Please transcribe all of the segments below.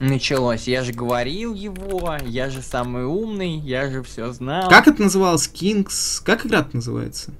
Началось. Я же говорил его, я же самый умный, я же все знал. Как это называлось? Kings? Как игра называется?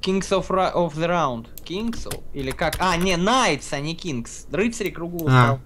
Kings of, Ra of the Round. Kings? Или как? А, не, Knights, а не Kings. Рыцари круглого А. стола.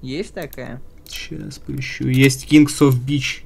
Есть такая? Сейчас поищу. Есть Kings of Beach.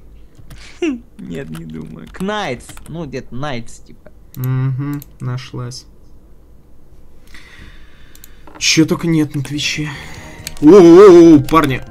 Нет, не думаю. Knights. Ну, где-то Knights, типа. Угу, нашлась. Чё только нет на Твиче. О-о-о, парни.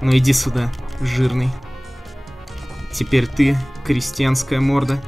Ну иди сюда, жирный. Теперь ты, крестьянская морда.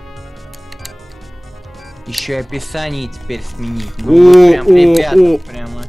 Еще описание теперь сменить. О, Ну, прям, о, ребята, о. прямо.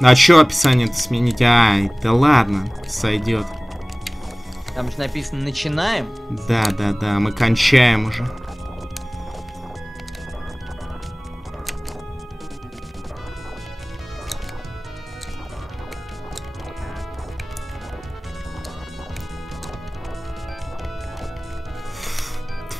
А чё описание-то сменить? Ай, да ладно, сойдет. Там же написано «Начинаем». Да, да, да, мы кончаем уже.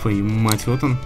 Твою мать, вот он.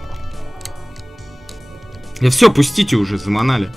Я все, пустите уже, заманали.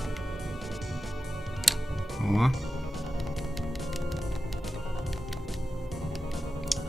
О.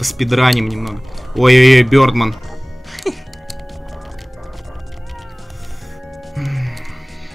Поспидраним немного. Ой-ой-ой, Бёрдман.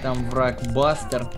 Там враг Бастер.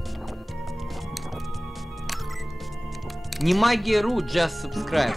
Не магия ру, just subscribe.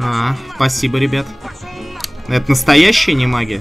А, спасибо, ребят. Это настоящая не магия?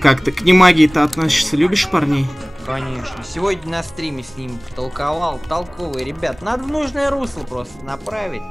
Как ты к немагии-то относишься? Любишь парней? Конечно. Сегодня на стриме с ним толковал. Толковый, ребят. Надо в нужное русло просто направить.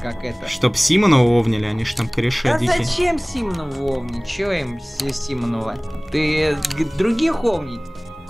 Как это? Чтоб Симонова овнили, они ж там кореша А дикие. зачем Симонову овнить? Чё им Симонова? Ты других овнить?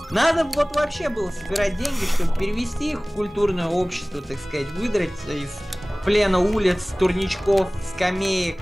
Надо вот вообще было собирать деньги, чтобы перевести их в культурное общество, так сказать, выдрать из плена улиц, турничков, скамеек.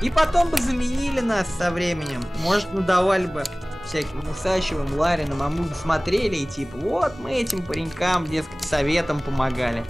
И потом бы заменили нас со временем. Может, надавали бы всяким Усачевым, Лариным, а мы смотрели и типа, вот мы этим паренькам, дескать, советом помогали.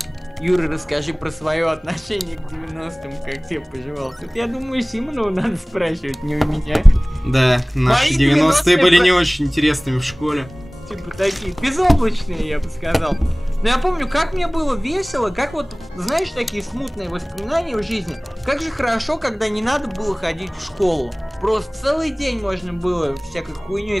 Юра, расскажи про свое отношение к 90-м, как тебе поживал. Тут, я думаю, Симонову надо спрашивать, не у меня. Да, наши Мои 90-е 90-е были не очень интересными в школе. Типа такие безоблачные, я бы сказал. Но я помню, как мне было весело, как вот, знаешь, такие смутные воспоминания в жизни. Как же хорошо, когда не надо было ходить в школу. Просто целый день можно было всякой хуйней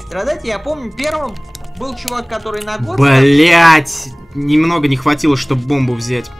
страдать. Я помню, первым был чувак, который на год Блять, немного не хватило, чтобы бомбу взять.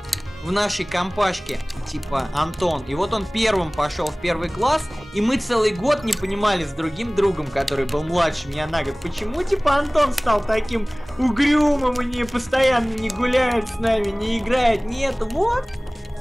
В нашей компашке, типа Антон. И вот он первым пошел в первый класс, и мы целый год не понимали с другим другом, который был младше меня на год, почему типа Антон стал таким угрюмым и не постоянно не гуляет с нами, не играет, нет, вот.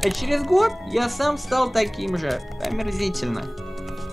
А через год я сам стал таким же. Омерзительно.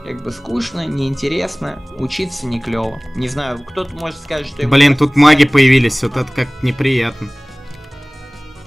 Как бы скучно, неинтересно, учиться не клево. Не знаю, кто-то может сказать, что Блин, тут маги появились, вот это как неприятно.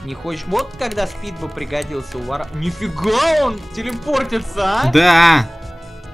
Не хочешь. Вот когда спид бы пригодился у вора. Нифига он телепортится, а? Да,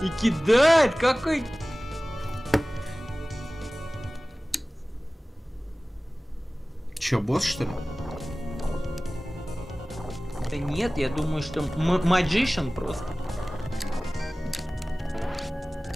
И кидает, какой... Чё, босс, что ли? Да нет, я думаю, что м- Magician просто.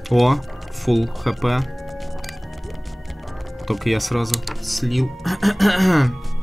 О, full хп. Только я сразу слил.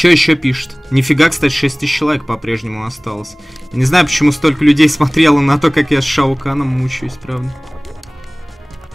Чё еще пишет? Нифига, кстати, 6 тысяч человек по-прежнему осталось. Не знаю, почему столько людей смотрело на то, как я с Шауканом мучаюсь, правда.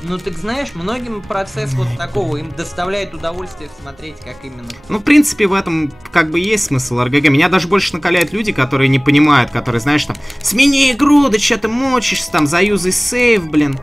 Ну так знаешь, многим процесс вот такого, им доставляет удовольствие смотреть, как именно. Ну, в принципе, в этом как бы есть смысл РГГ. Меня даже больше накаляют люди, которые не понимают, которые, знаешь, там, смени игру, да что ты мочишься, там, заюзай сейв, блин.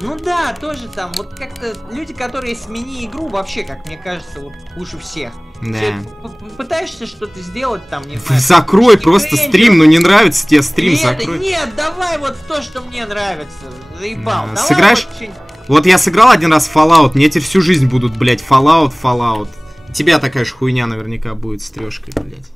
Ну да, тоже там, вот как-то люди, которые смени игру, вообще, как мне кажется, вот хуже всех. Да. П- Пытаешься что-то сделать там, не знаю. Закрой просто Stranger стрим, ну не нравится тебе стрим, это, закрой. Нет, давай вот то, что мне нравится. Заебал. Да, Давай сыграешь? вот. Вот я сыграл один раз Fallout, мне теперь всю жизнь будут, блядь, Fallout, Fallout. Тебя такая же хуйня наверняка будет с трешкой, блядь.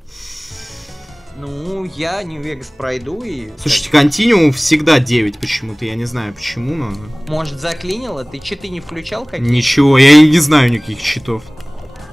Ну, я New Vegas пройду и... Слушайте, континуум всегда 9 почему-то, я не знаю почему, но... Может, заклинило? Ты читы не включал какие Ничего, я и не знаю никаких читов.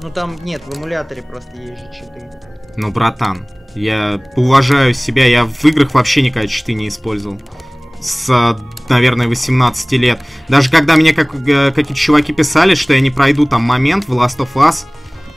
Ну, там нет, в эмуляторе просто есть же читы. Ну, братан, я уважаю себя, я в играх вообще никогда читы не использовал. С, наверное, 18 лет. Даже когда мне как, э, какие-то чуваки писали, что я не пройду там момент в Last of Us,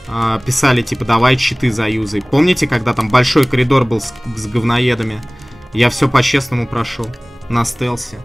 э, писали, типа, давай читы заюзай. Помните, когда там большой коридор был с, с говноедами? Я все по-честному прошел. На стелсе.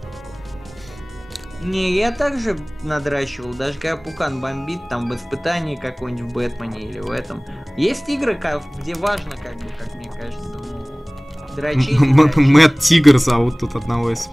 Не, я также надрачивал, даже когда Пукан бомбит, там в испытании какой-нибудь в Бэтмене или в этом. Есть игры, где важно, как бы, как мне кажется, ну, дрочить. Мэтт Тигр зовут тут одного из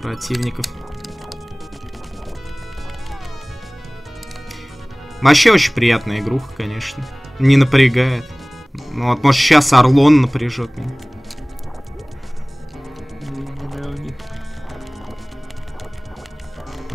противников. Вообще очень приятная игруха, конечно. Не напрягает. Ну вот, может, сейчас Орлон напряжет меня.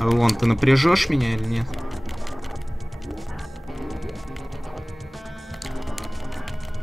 Орлон, ты напряжешь меня или нет?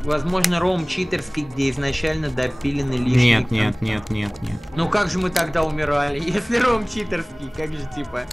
Возможно, ром читерский, где изначально допилены лишние... Нет, нет, нет, нет, нет. Ну как же мы тогда умирали, если ром читерский, как же типа...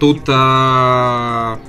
Тут а,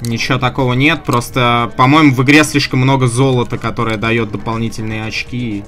ничего такого нет, просто, по-моему, в игре слишком много золота, которое дает дополнительные очки.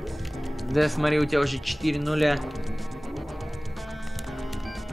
Да, смотри, у тебя уже 4 нуля.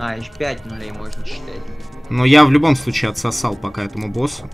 А, еще 5 нулей можно считать. Но я в любом случае отсосал пока этому боссу.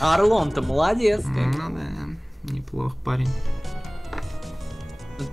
А Орлон-то молодец. как. Ну да, неплохо, парень.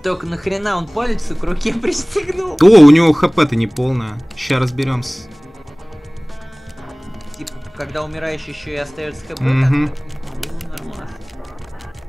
Только нахрена он палец к руке пристегнул? О, у него хп-то не полная. Сейчас разберемся. Типа, когда умираешь еще и остается хп, так, ну, нормально.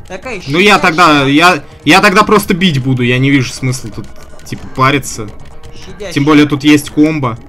Такая Ну я тогда, я, я тогда просто бить буду, я не вижу смысла тут, типа, париться. щадящая. Тем более тут есть комбо.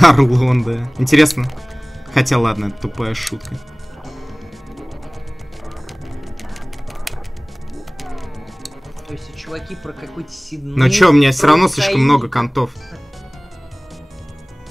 Орлон. Да. Интересно. Хотя ладно, это тупая шутка. То есть чуваки про какой-то Сидней... Но чё, у меня все равно слишком много контов.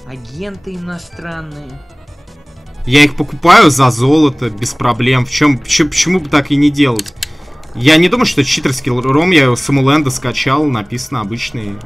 Агенты иностранные. Я их покупаю за золото, без проблем. В чем, почему бы так и не делать? Я не думаю, что читерский ром, я его с Эмуленда скачал, написано обычный.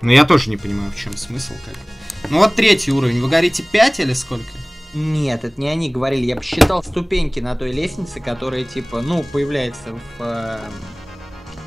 Но я тоже не понимаю, в чем смысл. Как. Ну вот третий уровень. Вы говорите 5 или сколько? Нет, это не они говорили. Я посчитал ступеньки на той лестнице, которая, типа, ну, появляется в э,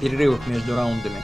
перерывах между раундами.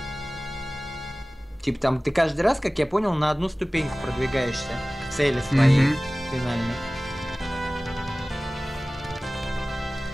Типа там ты каждый раз, как я понял, на одну ступеньку продвигаешься к цели своей Мгм. финальной.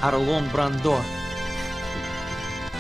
Орлон Брандо.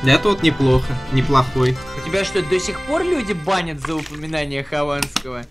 Это вот неплохо. Неплохой. У тебя что, до сих пор люди банят за упоминание Хованского?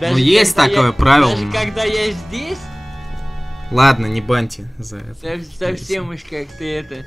Ну, есть когда такое я- правило, Даже когда я здесь, Ладно, не баньте за это. сов- совсем уж как ты это...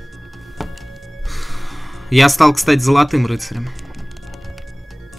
Я стал, кстати, золотым рыцарем.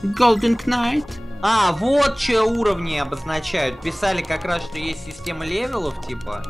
Golden Knight. А, вот что уровни обозначают. Писали как раз, что есть система левелов, типа.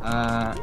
А,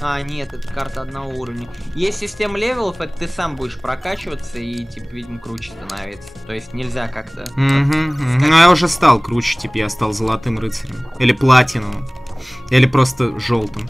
а, нет, это карта одного уровня. Есть система левелов, это ты сам будешь прокачиваться и, типа, видимо, круче становиться. То есть нельзя как-то... Мгм, мгм. Ну, я уже стал круче, типа, я стал золотым рыцарем. Или платиновым. Или просто желтым.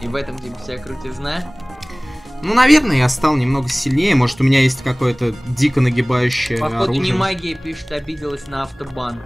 И в этом, типа, вся крутизна. Ну, наверное, я стал немного сильнее. Может, у меня есть какое-то дико нагибающее Походу, оружие. не магия пишет, обиделась на автобан.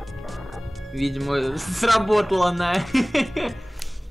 Видимо, сработала она.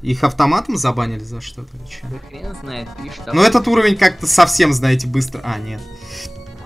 Их автоматом забанили за что-то? Да хрен знает, пишет. Ну, этот уровень как-то совсем, знаете, быстро... А, нет.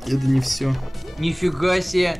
Это не все. Нифига себе.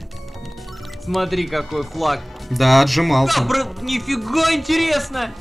Смотри, какой флаг. Да, отжимался. Да, бро, нифига интересно!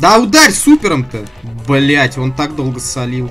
Да ударь супером-то! Блять, он так долго солил.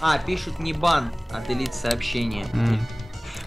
А, пишут не бан, а делить сообщение. М.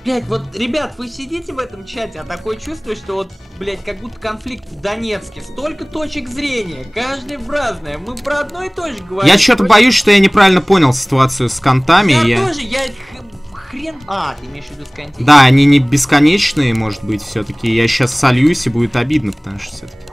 Блять, вот, ребят, вы сидите в этом чате, а такое чувство, что вот, блять, как будто конфликт в Донецке. Столько точек зрения, каждый в разное. Мы про одно и то же говорим. Я что-то боюсь, что я неправильно понял ситуацию с контами. Я, я- тоже, я х- хрен... А, ты имеешь в виду с контей? Да, они не бесконечные, может быть, все-таки. Я сейчас сольюсь и будет обидно, потому что все-таки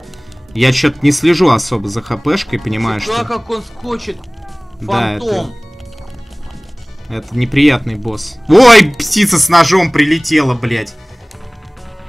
Я что-то не слежу особо за хпшкой, понимаю, Смотри, что... как он скочит. Да, Фантом. Это неприятный босс. Ой, птица с ножом прилетела, блядь.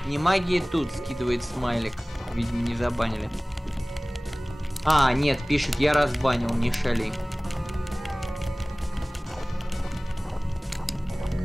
Не магия тут, скидывает смайлик. Видимо, не забанили. А, нет, пишет, я разбанил, не шали.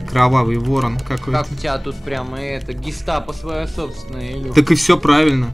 Кровавый ворон какой-то. Как у тебя тут прямо это, гестапо свое собственное, Илюх. Так и все правильно.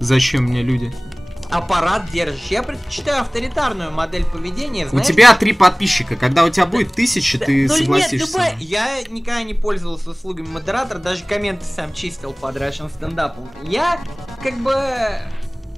Зачем мне люди? Аппарат держишь. Я предпочитаю авторитарную модель поведения, У знаешь, тебя три подписчика. Когда у тебя будет тысяча, Да, ты ну, согласишься. Нет. Я никогда не пользовался услугами модератора, даже комменты сам чистил под Russian стендапом. Я как бы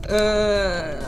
э,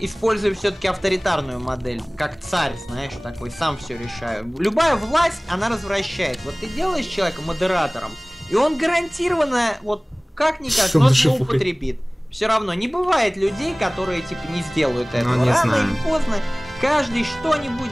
использую все-таки авторитарную модель, как царь, знаешь, такой, сам все решаю. Любая власть, она развращает. Вот ты делаешь человека модератором, и он гарантированно, вот как-никак, но злоупотребит. Все равно не бывает людей, которые типа не сделают этого. Ну, не Рано знаю. или поздно каждый что-нибудь,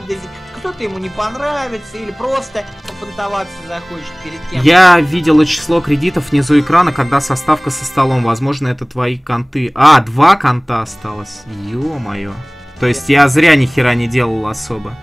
кто-то ему не понравится или просто пофантоваться захочет перед кем. Я видела число кредитов внизу экрана, когда составка со столом. Возможно, это твои конты. А, два конта осталось. Ё-моё. То есть я зря ни хера не делал особо.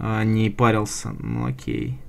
А, не парился. Ну окей.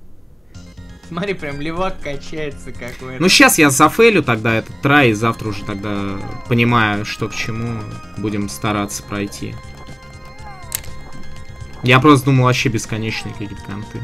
Смотри, прям левак качается какой-то. Ну сейчас я зафейлю тогда этот трай, и завтра уже тогда понимаю, что к чему, будем стараться пройти. Я просто думал вообще бесконечные какие-то конты.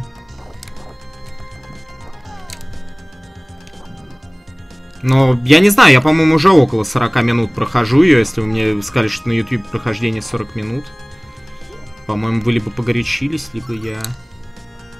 Но я не знаю, я, по-моему, уже около 40 минут прохожу ее, если вы мне сказали, что на YouTube прохождение 40 минут. По-моему, вы либо погорячились, либо я...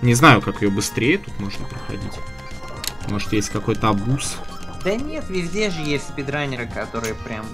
Не знаю, как ее быстрее тут можно проходить. Может, есть какой-то абуз. Да нет, везде же есть спидранеры, которые прям...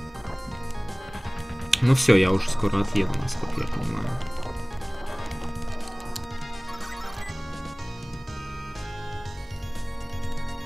Ну все, я уже скоро отъеду, насколько я понимаю.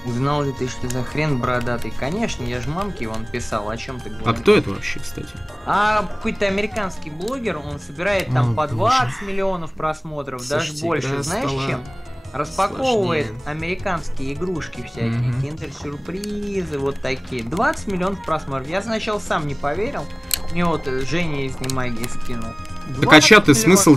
Узнал ли ты, что за хрен бородатый? Конечно, я же мамке вон писал, о чем ты А говоришь. кто это вообще, кстати? А какой-то американский блогер, он собирает там О, по боже. 20 миллионов просмотров, даже Слушайте, больше. игра Знаешь стала чем? Распаковывает сложнее. американские игрушки всякие, Мгм. киндер-сюрпризы, вот такие. 20 миллионов просмотров. Я сначала сам не поверил. Мне вот Женя из Немагии скинул. Так а чё 20 ты, смысл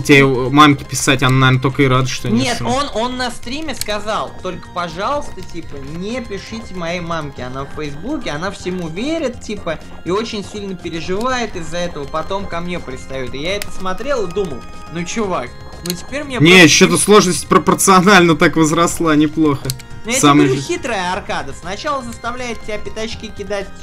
тебе э, мамке писать, она, наверное, только и рада, что я Нет, он, он на стриме сказал, только, пожалуйста, типа, не пишите моей мамке, она в Фейсбуке, она всему верит, типа, и очень сильно переживает из-за этого, потом ко мне пристает. И я это смотрел и думал, ну, чувак, ну теперь мне... Не, просто- что-то сложность пропорционально так возросла, неплохо. Ну, я самый говорю, же- хитрая аркада. Сначала заставляет тебя пятачки кидать,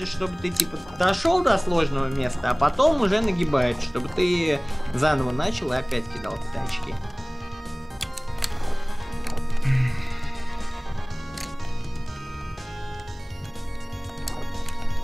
чтобы ты, типа, дошел до сложного места, а потом уже нагибает, чтобы ты заново начал и опять кидал пятачки.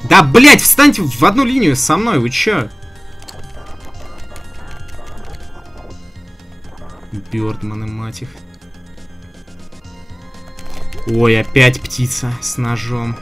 Да, блять, встаньте в одну линию со мной, вы чё? Бёрдманы, мать их. Ой, опять птица с ножом.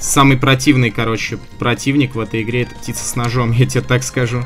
Самый противный, короче, противник в этой игре это птица с ножом, я тебе так скажу.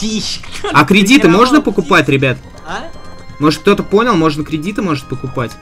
Дичь. А кредиты можно покупать, ребят? А? Может кто-то понял, можно кредиты может покупать?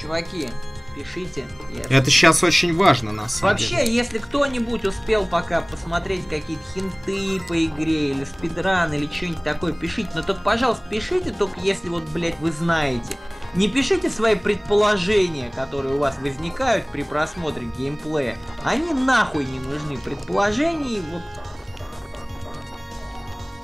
Чуваки, пишите. если- Это сейчас очень важно, на самом деле. Вообще, если кто-нибудь успел пока посмотреть какие-то хинты по игре, или спидран, или что-нибудь такое, пишите. Но только, пожалуйста, пишите, только если вот, блядь, вы знаете. Не пишите свои предположения, которые у вас возникают при просмотре геймплея. Они нахуй не нужны. Предположения вот...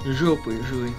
Жопой жуй.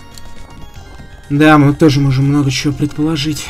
Да, мы тоже можем много чего предположить.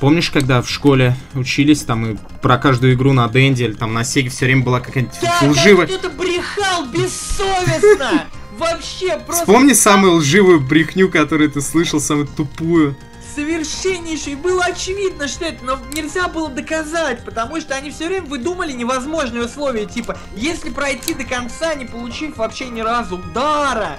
Помнишь, когда в школе учились, там и про каждую игру на Денде или там на Сеге все время была какая-нибудь Да, лживая... как кто-то брехал бессовестно! Вообще, просто... Вспомни самую лживую брехню, которую ты слышал, самую тупую. Совершеннейший. Было очевидно, что это, но нельзя было доказать, потому что они все время выдумали невозможные условия, типа, если пройти до конца, не получив вообще ни разу удара,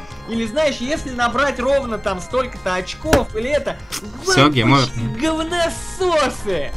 или знаешь, если набрать ровно там столько-то очков, или это... Вы гейм. Говнососы!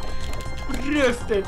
Просто...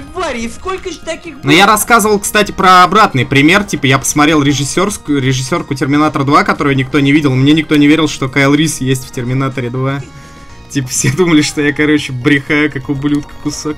Твари, сколько же таких Но я рассказывал, кстати, про обратный пример. Типа, я посмотрел режиссерскую, режиссерку Терминатор 2, которую никто не видел. Мне никто не верил, что Кайл Рис есть в Терминаторе 2. Типа все думали, что я, короче, брехаю, как ублюдка кусок.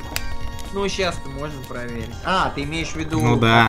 Ну, сейчас-то можно проверить. А, ты имеешь в виду... Ну да.